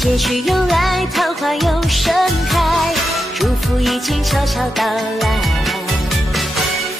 节去又来，桃花又盛开，祝福已经悄悄到来。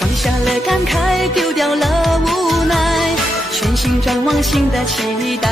放下了感慨，丢掉了无奈，全心展望新的期待。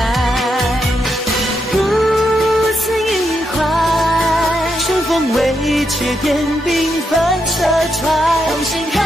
如此愉快，春风为切点缤纷色彩，同心开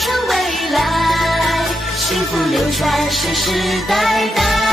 创未来，幸福流传世世代代。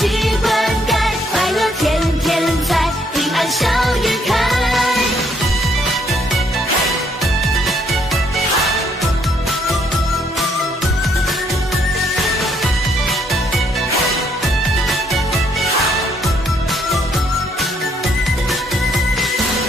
你我齐灌溉，快乐天天在，平安笑颜开。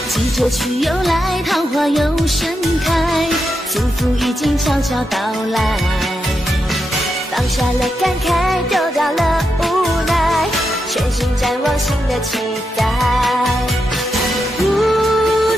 季节去又来，桃花又盛开，祝福已经悄悄到来。放下了感慨，期待。如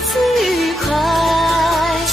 此愉快，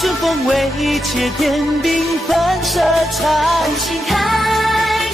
春风为一切添缤纷色彩同。心开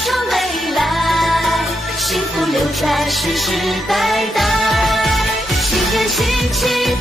创未来，幸福流传世世代代。新年新气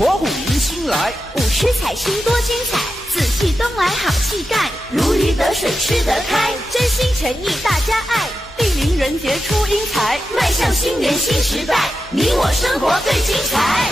生龙活虎迎新来，舞狮彩星多精彩，紫气东来好气概，如鱼得水吃得开，真心诚意大家爱，地灵人杰出英才，迈向新年新时代，你我生活最精彩。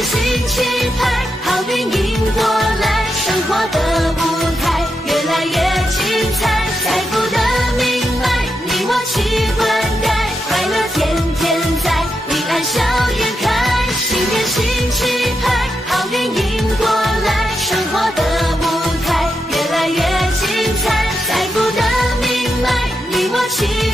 新年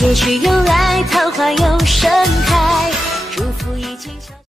别去又来，桃花又盛开，祝福已经悄悄。